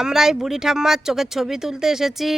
আমরা এই বুড়ি ঠাম্মার চোখের ছবি তুলতে এসেছি।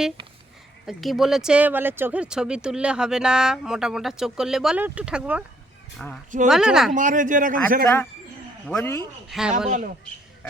কি বলেছে? বলে চোখের ছবি তুললে হবে না মোটা মোটা চোখ করলে। বলো একটু ঠাকুমা। বলো না। আচ্ছা বলি? হ্যাঁ বলো।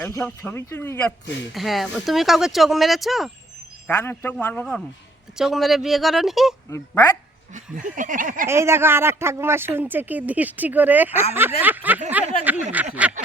এইসব ছবি তুলে যাচ্ছে। হ্যাঁ তুমি কাউকে চোখ মেরেছো? কেন চোখ মারবো কেন? চোখ মেরে বিয়ে করনি? বাট। এই দেখো আর এক ঠাকুমা শুনছে কি দৃষ্টি করে।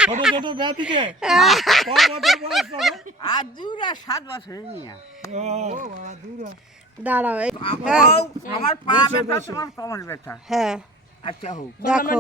ছোট ছোট হ্যাঁ। আর দূর আর সাত বছরের নিয়ে। দাঁড়াও এই- আমার পা ব্যথা তোমার কমর ব্যথা। হ্যাঁ। আচ্ছা হোক। দেখো।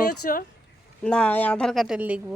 না আধার কার্ডের লিখব।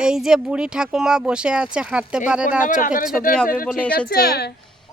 এই যে বুড়ি ঠাকুমা বসে আছে হাঁটতে পারে না চোখের ছবি হবে বলে এসেছে?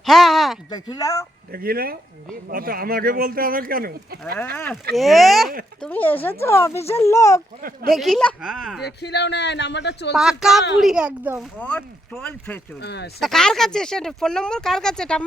হ্যাঁ হ্যাঁ। দেখিল? দেখিলে? অত আমাকে বলতে হবে কেন? এ? তুমি এসেছ অফিসের লোক। দেখিলা? হ্যাঁ। দেখিলাও না নাম্বারটা চলছে পাকা বুড়ি একদম। ও চলছে চলছে। হ্যাঁ, কার কাছে সে ফোন নম্বর কার কাছে? ও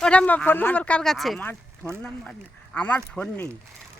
ফোন আমার- নম্বর কার কাছে? আমার ফোন নাম্বার আমার ফোন নেই।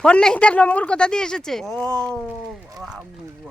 ফোন নেই তার নম্বর কোথা দিয়ে এসেছে? ও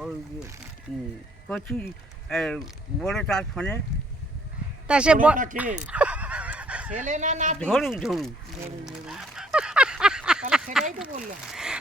ওই যে, হুম, কচি বড় তার ফোনে। তা সে ব- ওটা কে? ধরু ধরু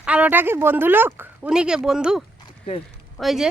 আর ওটা কি বন্ধু লোক? উনি কে বন্ধু? ওই যে।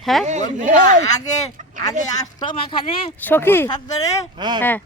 হ্যাঁ? বন্ধুরা, আগে আগে আসতাম এখানে। সখী? ধরে হ্যাঁ।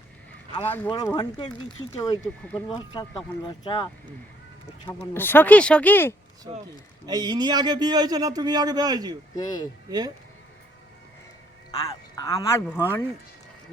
আমার বড় বোনকে দিচ্ছি তো ওই তো খোকন বস্তা তখন বস্তা। সখী সখী? এই ইনি আগে বিয়ে হয়েছে না তুমি আগে বিয়ে হয়েছো? কে? আমার বোন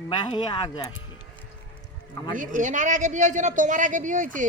বাহিয়ে আগে আসছে আমার এনার আগে বিয়ে হয়েছে না তোমার আগে বিয়ে হয়েছে?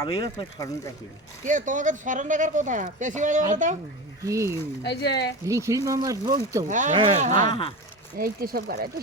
আমিও তো স্মরণ রাখি কে তোমাকে স্মরণ রাখার কথা? পেশি বাজে বলো তো। কি? এই যে লিখিল মামার রোগ তো। হ্যাঁ হ্যাঁ হ্যাঁ এই তো সব বাড়াতে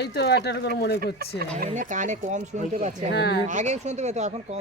এই তো এটার করে মনে করছে। কানে কম শুনতে পাচ্ছে আগেও শুনতে পেতো এখন কম।